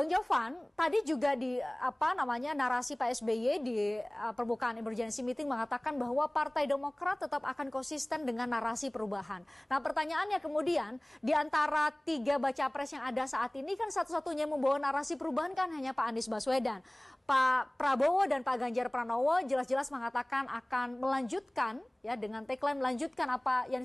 Bang Jovan, tadi juga di apa namanya narasi Pak SBY di uh, permukaan emergency meeting mengatakan bahwa Partai Demokrat tetap akan konsisten dengan narasi perubahan. Nah, pertanyaannya kemudian di antara tiga baca pres yang ada saat ini kan satu-satunya membawa narasi perubahan kan hanya Pak Anies Baswedan. Pak Prabowo dan Pak Ganjar Pranowo jelas-jelas mengatakan akan melanjutkan ya dengan tagline melanjutkan apa yang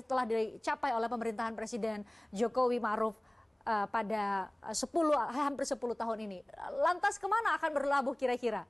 telah dicapai oleh pemerintahan Presiden Jokowi Maruf uh, pada 10 hampir 10 tahun ini. Lantas ke mana akan berlabuh kira-kira?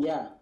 Ya,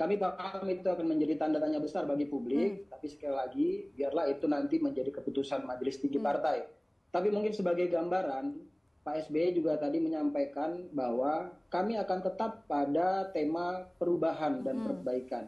kami paham itu akan menjadi tanda tanya besar bagi publik, hmm. tapi sekali lagi biarlah itu nanti menjadi keputusan majelis tinggi hmm. partai. Tapi mungkin sebagai gambaran, Pak SBY juga tadi menyampaikan bahwa kami akan tetap pada tema perubahan dan hmm. perbaikan.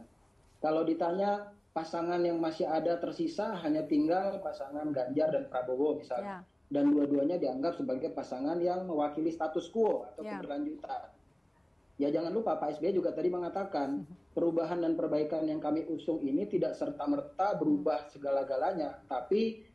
Kalau ditanya pasangan yang masih ada tersisa hanya tinggal pasangan Ganjar dan Prabowo misalnya. Yeah. Dan dua-duanya dianggap sebagai pasangan yang mewakili status quo atau yeah. keberlanjutan. Ya jangan lupa Pak SBY juga tadi mengatakan perubahan dan perbaikan yang kami usung ini tidak serta-merta berubah segala-galanya, tapi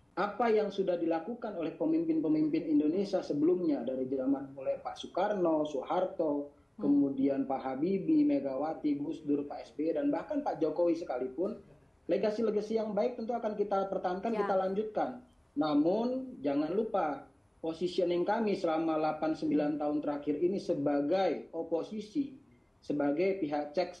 apa yang sudah dilakukan oleh pemimpin-pemimpin Indonesia sebelumnya dari zaman mulai Pak Soekarno, Soeharto. Kemudian Pak Habibie, Megawati, Gus Dur, Pak SBY, dan bahkan Pak Jokowi sekalipun, legasi-legasi yang baik tentu akan kita pertahankan, ya. kita lanjutkan. Namun jangan lupa positioning kami selama 8-9 tahun terakhir ini sebagai oposisi, sebagai pihak checks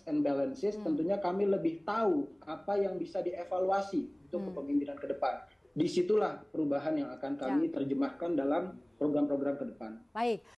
and balances, hmm. tentunya kami lebih tahu apa yang bisa dievaluasi untuk hmm. kepemimpinan ke depan. Di situlah perubahan yang akan kami ya. terjemahkan dalam program-program ke depan. Baik.